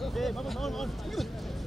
Okay, vamos, vamos, vamos.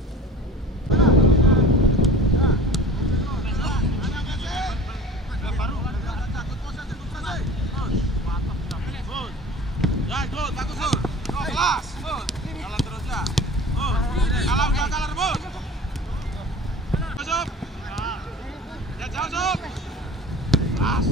Jalan.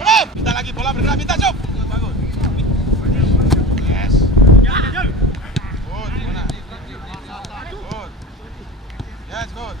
Eh, lagi bola bergerak, minta Cuk. Bagus. Yes. Good, mana? Good. Yes, good.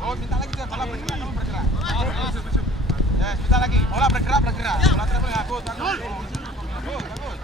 Good, minta lagi Cuk. bola bergerak, kamu bergerak. Yes, minta lagi. Bola bergerak, bergerak. Bola terus ya, good, bagus. Good, bagus.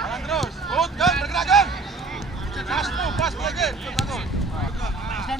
Jalan terus. Good, good, bergerak, good. Pas tuh, pas lagi. Good, bagus. ya.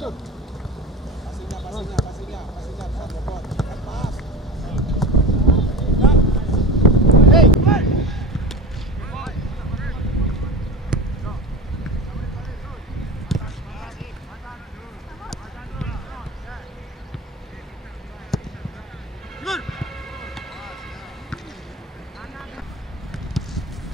Good.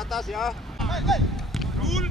Datangkan sekarang. Good.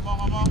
Ngomong ngomong.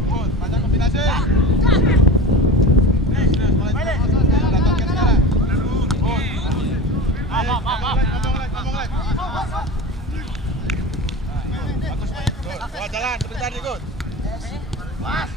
Buat jalan, sebentar nih, good. Mas,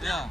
Ya.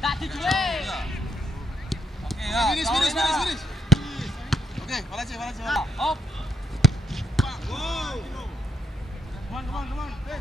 Tadi dule. Oke ya. Finish finish finish finish. Oke, bola C, bola C. Op. Wow. Come on, come on, come on.